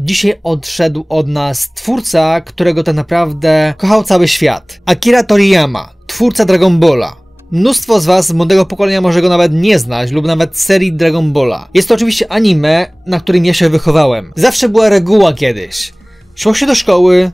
dzisiaj odszedł od nas twórca, którego tak naprawdę kochał cały świat. Akira Toriyama, twórca Dragon Balla. Mnóstwo z was młodego pokolenia może go nawet nie znać lub nawet serii Dragon Balla. Jest to oczywiście anime, na którym ja się wychowałem. Zawsze była reguła kiedyś. Szło się do szkoły,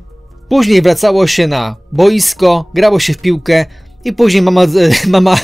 później wracało się na boisko, grało się w piłkę i później mama, mama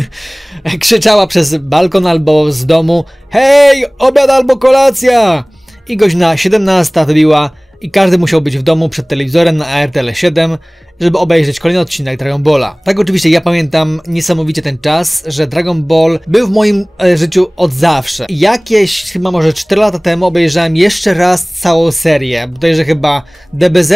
krzyczała przez balkon albo z domu Hej, obiad albo kolacja! I godzina 17 wybiła i każdy musiał być w domu przed telewizorem na ARTL 7, żeby obejrzeć kolejny odcinek Dragon Balla. Tak oczywiście ja pamiętam niesamowicie ten czas, że Dragon Ball był w moim e, życiu od zawsze. Jakieś chyba może 4 lata temu obejrzałem jeszcze raz całą serię, bodajże chyba DBZ,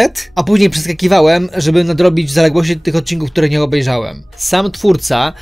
a później przeskakiwałem, żeby nadrobić zaległości tych odcinków, które nie obejrzałem. Sam twórca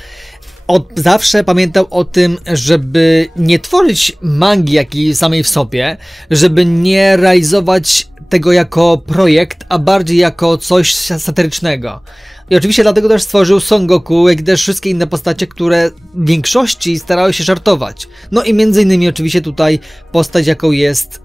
od zawsze pamiętał o tym, żeby nie tworzyć mangi jakiej samej w sobie, żeby nie realizować tego jako projekt, a bardziej jako coś satyrycznego. I oczywiście dlatego też stworzył Son Goku, jak też wszystkie inne postacie, które w większości starały się żartować. No i między innymi oczywiście tutaj postać jaką jest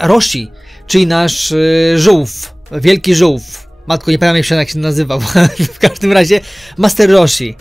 Roshi, czyli nasz e, żółw, wielki żółw. Matko, nie pamiętam jak się nazywał. w każdym razie Master Roshi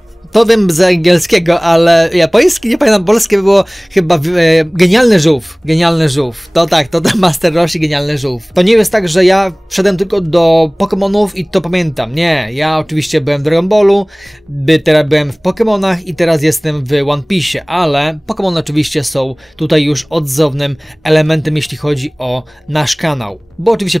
to wiem z angielskiego, ale japoński, nie pamiętam, polskie było chyba e, genialny żółw, genialny żółw. To tak, to Master Roshi, genialny żółw. To nie jest tak, że ja wszedłem tylko do Pokémonów i to pamiętam. Nie, ja oczywiście byłem w Dragon Ballu, by teraz byłem w Pokémonach i teraz jestem w One Piece, ale Pokémon oczywiście są tutaj już odzownym elementem, jeśli chodzi o nasz kanał. Bo oczywiście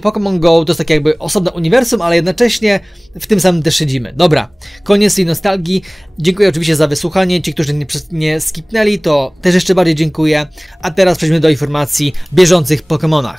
Pokémon Go to jest takie jakby osobne uniwersum, ale jednocześnie w tym samym też siedzimy. Dobra, koniec tej nostalgii. Dziękuję oczywiście za wysłuchanie. Ci, którzy nie, nie skipnęli, to też jeszcze bardziej dziękuję. A teraz przejdźmy do informacji bieżących Pokémonach.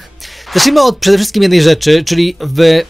Zacznijmy od przede wszystkim jednej rzeczy, czyli w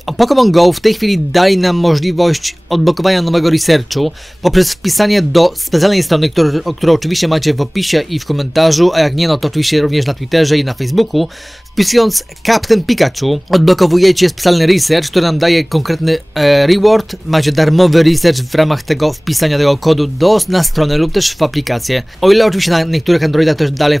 Pokémon Go w tej chwili daje nam możliwość odblokowania nowego researchu poprzez wpisanie do specjalnej strony, którą, którą oczywiście macie w opisie i w komentarzu, a jak nie, no to oczywiście również na Twitterze i na Facebooku. Wpisując Captain Pikachu odblokowujecie specjalny research, który nam daje konkretny e, reward. Macie darmowy research w ramach tego wpisania tego kodu do, na stronę lub też w aplikację, o ile oczywiście na niektórych Androidach też dalej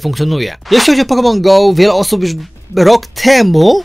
funkcjonuje. Jeśli chodzi o Pokémon Go, wiele osób już rok temu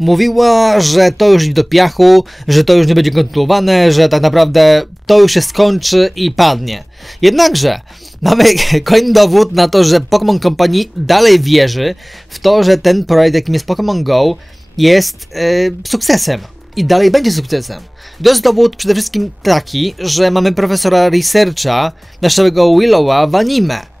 mówiła, że to już idzie do piachu, że to już nie będzie kontynuowane, że tak naprawdę to już się skończy i padnie. Jednakże mamy kolejny dowód na to, że Pokémon Company dalej wierzy w to, że ten projekt, jakim jest Pokémon Go, jest yy, sukcesem. I dalej będzie sukcesem. To jest dowód przede wszystkim taki, że mamy profesora researcha naszego Willowa w anime.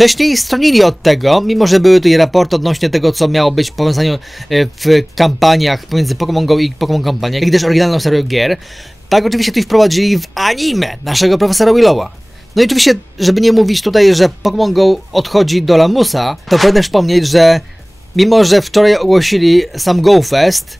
Wcześniej stronili od tego, mimo że były tutaj raporty odnośnie tego, co miało być w powiązaniu e, w kampaniach pomiędzy Pokémon Go i Pokémon Company, jak też oryginalną serią gier, tak oczywiście tu wprowadzili w anime naszego profesora Willowa. No i oczywiście, żeby nie mówić tutaj, że Pokémon Go odchodzi do Lamusa, to pragnę wspomnieć, że mimo, że wczoraj ogłosili sam Go Fest,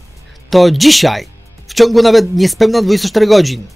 to dzisiaj, w ciągu nawet niespełna 24 godzin,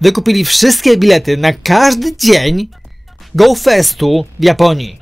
wykupili wszystkie bilety na każdy dzień Go Festu w Japonii.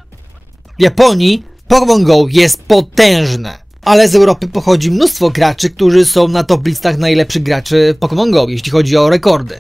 W Japonii Pokémon Go jest potężne, ale z Europy pochodzi mnóstwo graczy, którzy są na top listach najlepszych graczy Pokémon Go, jeśli chodzi o rekordy.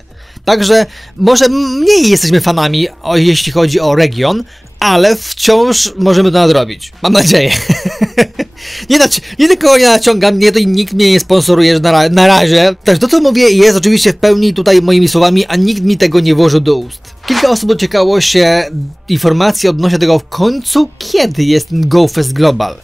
Także może mniej jesteśmy fanami, jeśli chodzi o region, ale wciąż możemy to nadrobić. Mam nadzieję. nie, naci- nie tylko nie naciągam, nie to nikt mnie nie sponsoruje na, na razie. Też to co mówię jest oczywiście w pełni tutaj moimi słowami, a nikt mi tego nie włożył do ust. Kilka osób dociekało się informacji odnośnie tego w końcu kiedy jest GoFest Global.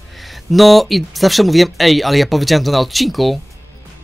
No i zawsze mówiłem, ej, ale ja powiedziałem to na odcinku.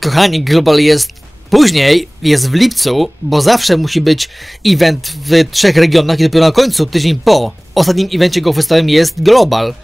Kochani, Global jest Później jest w lipcu, bo zawsze musi być event w trzech regionach i dopiero na końcu, tydzień po ostatnim evencie GoFestowym jest Global.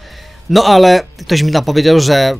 No ale ktoś mi napowiedział, że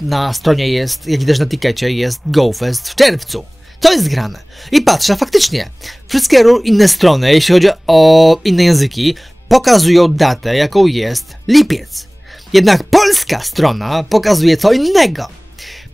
na stronie jest, jak też na tikecie jest GoFest w czerwcu. Co jest grane? I patrzę, faktycznie, wszystkie inne strony, jeśli chodzi o inne języki, pokazują datę, jaką jest lipiec. Jednak polska strona pokazuje co innego.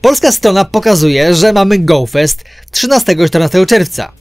Polska strona pokazuje, że mamy GoFest 13 i 14 czerwca,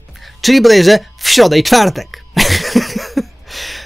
czyli bodajże w środę i czwartek.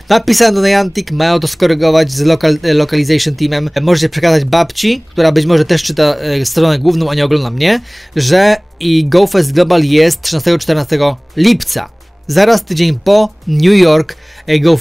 Napisałem do Niantic, mają to skorygować z local, Localization Teamem. Możecie przekazać babci, która być może też czyta e, stronę główną, a nie ogląda mnie, że i GoFest Global jest 13-14 lipca. zaraz tydzień po New York e, Go.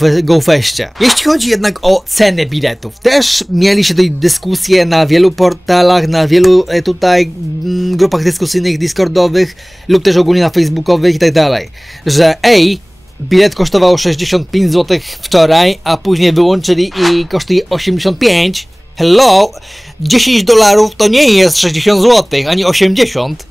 Jeśli chodzi jednak o ceny biletów, też mieli się tutaj dyskusje na wielu portalach, na wielu e, tutaj mm, grupach dyskusyjnych, discordowych lub też ogólnie na facebookowych i tak dalej, że ej, bilet kosztował 65 zł wczoraj, a później wyłączyli i kosztuje 85. Hello! 10 dolarów to nie jest 60 zł, ani 80.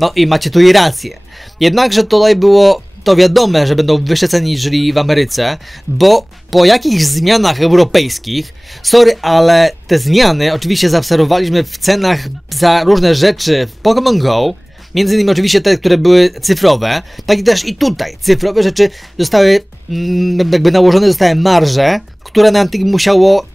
No i macie tu i rację. Jednakże tutaj było to wiadome, że będą wyższe ceny niż w Ameryce, bo po jakichś zmianach europejskich, sorry, ale te zmiany oczywiście zaobserwowaliśmy w cenach za różne rzeczy w Pokémon Go, Między innymi oczywiście te, które były cyfrowe, tak i też i tutaj cyfrowe rzeczy zostały mm, jakby nałożone zostały marże, które Niantic musiało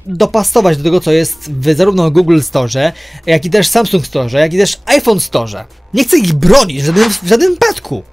dopasować do tego, co jest w zarówno Google Store, jak i też Samsung Store, jak i też iPhone Store. Nie chcę ich bronić w żadnym, w żadnym wypadku.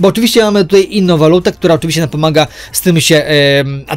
Bo oczywiście mamy tutaj inną walutę, która oczywiście nam pomaga z tym się,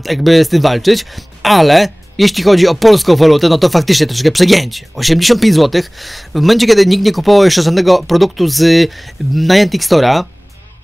jakby z tym walczyć, ale jeśli chodzi o polską walutę, no to faktycznie troszkę przegięcie. 85 zł. W momencie, kiedy nikt nie kupował jeszcze żadnego produktu z Niantic Store'a,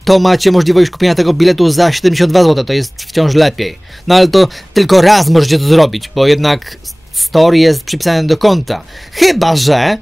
to macie możliwość kupienia tego biletu za 72 zł, to jest wciąż lepiej. No ale to tylko raz możecie to zrobić, bo jednak store jest przypisany do konta. Chyba, że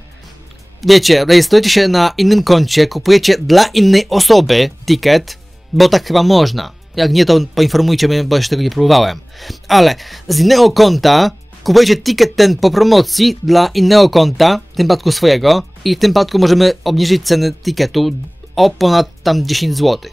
wiecie, rejestrujecie się na innym koncie, kupujecie dla innej osoby ticket, bo tak chyba można. Jak nie, to poinformujcie mnie, bo jeszcze tego nie próbowałem. Ale z innego konta kupujecie ticket ten po promocji dla innego konta, w tym przypadku swojego, i w tym przypadku możemy obniżyć cenę ticketu o ponad tam 10 zł.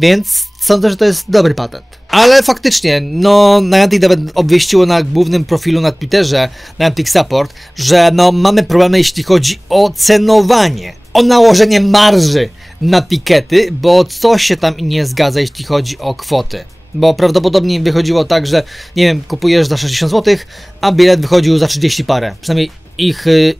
Więc sądzę, że to jest dobry patent. Ale faktycznie, no Niantic nawet obwieściło na głównym profilu na Twitterze Niantic Support, że no mamy problemy jeśli chodzi o cenowanie, o nałożenie marży na tikety, bo coś się tam nie zgadza jeśli chodzi o kwoty. Bo prawdopodobnie wychodziło tak, że nie wiem, kupujesz za 60 zł, a bilet wychodził za 30 parę. Przynajmniej ich y,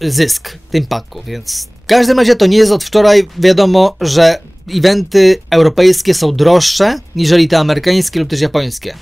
zysk w tym paku, więc w każdym razie to nie jest od wczoraj wiadomo, że eventy europejskie są droższe niżeli te amerykańskie lub też japońskie.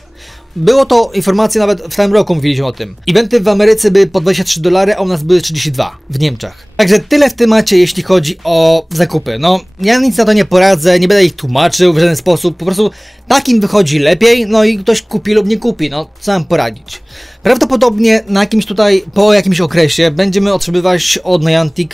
Było to informacje nawet w tym roku mówiliśmy o tym. Eventy w Ameryce były po 23 dolary, a u nas były 32 w Niemczech. Także tyle w temacie, jeśli chodzi o zakupy. No, ja nic na to nie poradzę, nie będę ich tłumaczył w żaden sposób, po prostu takim wychodzi lepiej, no i ktoś kupi lub nie kupi, no co mam poradzić. Prawdopodobnie na jakimś tutaj, po jakimś okresie będziemy otrzymywać od Niantic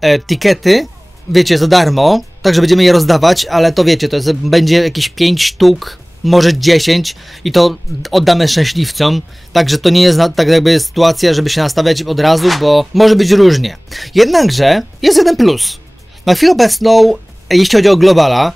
e, tikety, wiecie, za darmo, także będziemy je rozdawać, ale to wiecie, to jest, będzie jakieś 5 sztuk może 10 i to oddamy szczęśliwcom. Także to nie jest tak jakby sytuacja, żeby się nastawiać od razu, bo może być różnie. Jednakże jest jeden plus. Na chwilę obecną, jeśli chodzi o Globala,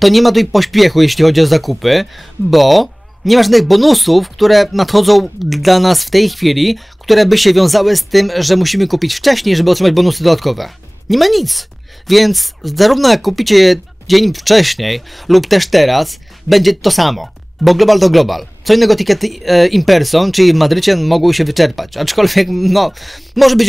to nie ma tutaj pośpiechu, jeśli chodzi o zakupy, bo nie ma żadnych bonusów, które nadchodzą dla nas w tej chwili, które by się wiązały z tym, że musimy kupić wcześniej, żeby otrzymać bonusy dodatkowe. Nie ma nic. Więc zarówno jak kupicie dzień wcześniej lub też teraz, będzie to samo. Bo global to global. Co innego tikety e, in person, czyli w Madrycie mogły się wyczerpać. Aczkolwiek, no, może być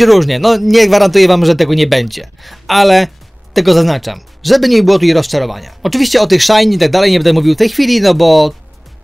różnie. No, nie gwarantuję wam, że tego nie będzie. Ale tego zaznaczam, żeby nie było tu i rozczarowania. Oczywiście o tych shine i tak dalej nie będę mówił w tej chwili, no bo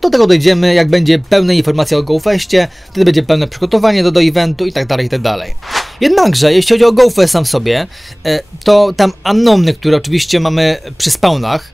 do tego dojdziemy, jak będzie pełna informacja o GoFestie, wtedy będzie pełne przygotowanie do, do eventu i tak dalej, i tak dalej. Jednakże, jeśli chodzi o GoFest sam w sobie, e, to tam anony, które oczywiście mamy przy spawnach,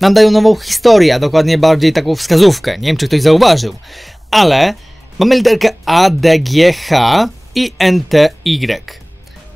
nam dają nową historię, a dokładnie bardziej taką wskazówkę. Nie wiem, czy ktoś zauważył. Ale mamy literkę A, D, G, H i N, T, Y.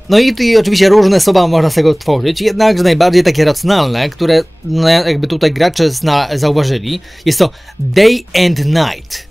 No i oczywiście różne słowa można z tego tworzyć, jednakże najbardziej takie racjonalne, które no, jakby tutaj gracze zna, zauważyli, jest to Day and Night.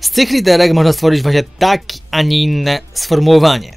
Z tych literek można stworzyć właśnie tak, a nie inne sformułowanie.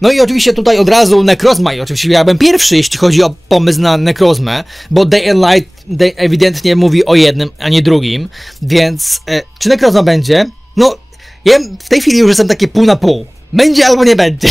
No i oczywiście tutaj od razu Necrozma i oczywiście ja byłem pierwszy, jeśli chodzi o pomysł na Necrozmę, bo Day and Light Day ewidentnie mówi o jednym, a nie drugim, więc e, czy Necrozma będzie? No, ja w tej chwili już jestem takie pół na pół. Będzie albo nie będzie.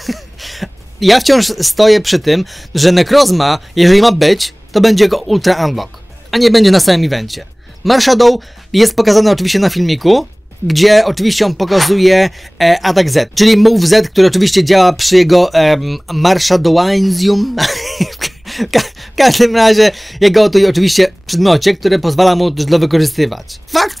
ja wciąż stoję przy tym, że Necrozma, jeżeli ma być, to będzie go Ultra Unlock, a nie będzie na samym evencie. Marshadow jest pokazany oczywiście na filmiku, gdzie oczywiście on pokazuje e, atak Z, czyli move Z, który oczywiście działa przy jego e, Marshadowizium. w każdym razie jego tutaj oczywiście przedmiocie, które pozwala mu to wykorzystywać. Fakt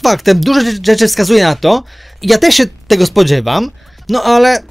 faktem, dużo rzeczy wskazuje na to. Ja też się tego spodziewam, no ale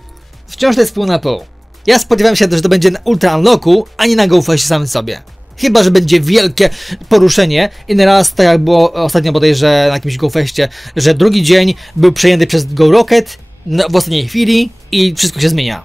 wciąż to jest pół na pół. Ja spodziewałem się, że to będzie na Ultra Unlocku, a nie na GoFestie samym sobie. Chyba, że będzie wielkie poruszenie. I raz, tak jak było ostatnio bodajże na jakimś GoFeście, że drugi dzień był przejęty przez Go Rocket no, w ostatniej chwili i wszystko się zmienia.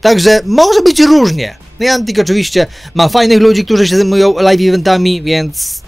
Także może być różnie. Niantic oczywiście ma fajnych ludzi, którzy się zajmują live eventami, więc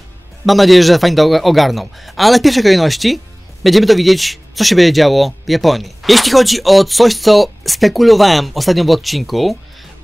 mam nadzieję, że fajnie to ogarną. Ale w pierwszej kolejności będziemy to widzieć, co się będzie działo w Japonii. Jeśli chodzi o coś, co spekulowałem ostatnio w odcinku,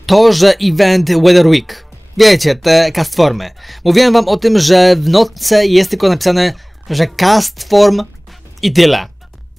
to, że event Weather Week. Wiecie, te cast formy. Mówiłem wam o tym, że w notce jest tylko napisane, że cast form i tyle.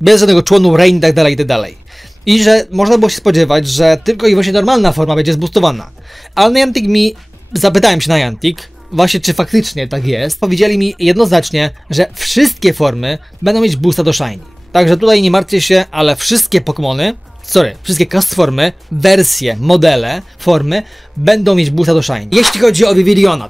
Bez żadnego członu rain i tak dalej, i tak dalej. I że można było się spodziewać, że tylko i wyłącznie normalna forma będzie zboostowana. Ale Niantic mi, zapytałem się na Niantic, właśnie czy faktycznie tak jest, powiedzieli mi jednoznacznie, że wszystkie formy będą mieć boosta do Shiny. Także tutaj nie martwcie się, ale wszystkie Pokémony, sorry, wszystkie cast formy, wersje, modele, formy będą mieć boosta do Shiny. Jeśli chodzi o Viviriona,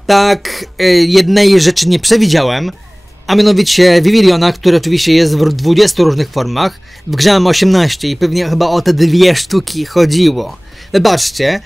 tak, yy, jednej rzeczy nie przewidziałem, a mianowicie Viviriona, który oczywiście jest w 20 różnych formach. W grze mamy 18 i pewnie chyba o te dwie sztuki chodziło. Wybaczcie,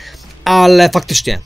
ale faktycznie,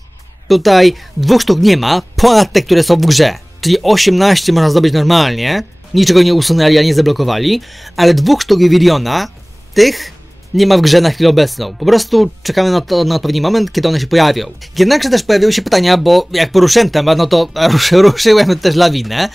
tutaj dwóch sztuk nie ma, ponad te, które są w grze. Czyli 18 można zdobyć normalnie, niczego nie usunęli, a nie zablokowali, ale dwóch sztuk Viviriona, tych nie ma w grze na chwilę obecną. Po prostu czekamy na, to, na odpowiedni moment, kiedy one się pojawią. Jednakże też pojawiły się pytania, bo jak poruszyłem temat, no to ruszy, ruszyłem też lawinę.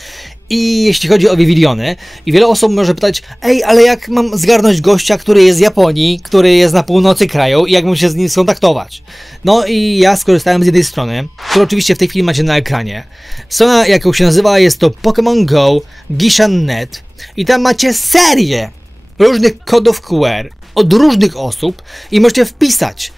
I jeśli chodzi o Viviliony, i wiele osób może pytać, ej, ale jak mam zgarnąć gościa, który jest z Japonii, który jest na północy kraju i jak mam się z nim skontaktować? No i ja skorzystałem z jednej strony, którą oczywiście w tej chwili macie na ekranie. Strona, jaką się nazywa, jest to Pokémon Go Gishan.net i tam macie serię różnych kodów QR od różnych osób i możecie wpisać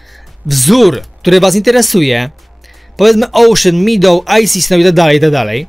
wzór, który Was interesuje, powiedzmy Ocean, Meadow, Icy Snow i tak dalej, i tak dalej.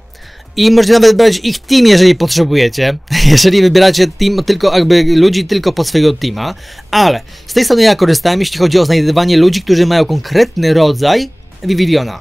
I możecie nawet wybrać ich team, jeżeli potrzebujecie. Jeżeli wybieracie team tylko jakby ludzi tylko pod swojego teama. Ale z tej strony ja korzystałem, jeśli chodzi o znajdywanie ludzi, którzy mają konkretny rodzaj Viviliona.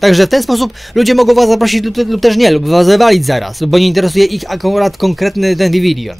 Także w ten sposób ludzie mogą was zaprosić lub, lub też nie, lub was wywalić zaraz, bo nie interesuje ich akurat konkretny ten Vivilion.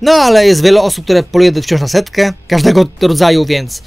No ale jest wiele osób, które poluje wciąż na setkę każdego rodzaju, więc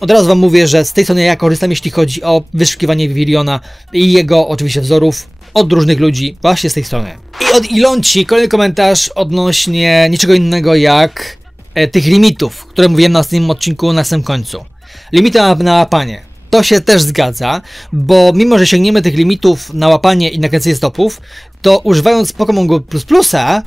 od razu wam mówię, że z tej strony ja korzystam, jeśli chodzi o wyszukiwanie Viviliona i jego oczywiście wzorów od różnych ludzi właśnie z tej strony. I od Ilonci kolejny komentarz odnośnie niczego innego jak e, tych limitów, które mówiłem na tym odcinku na samym końcu. Limity na, na łapanie. To się też zgadza, bo mimo, że sięgniemy tych limitów na łapanie i nakręcenie stopów, to używając Pokémon Go Plus Plusa,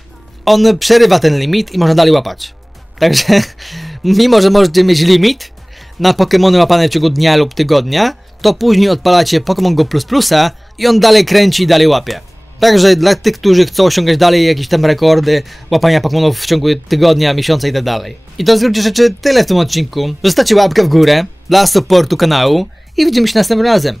on przerywa ten limit i można dalej łapać. Także, mimo, że możecie mieć limit na Pokémony łapane w ciągu dnia lub tygodnia, to później odpalacie Pokémon Go Plus Plusa i on dalej kręci i dalej łapie. Także dla tych, którzy chcą osiągać dalej jakieś tam rekordy łapania Pokémonów w ciągu tygodnia, miesiąca i tak dalej. I to w gruncie rzeczy tyle w tym odcinku. Zostawcie łapkę w górę dla supportu kanału i widzimy się następnym razem.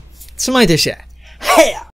Trzymajcie się. Heja!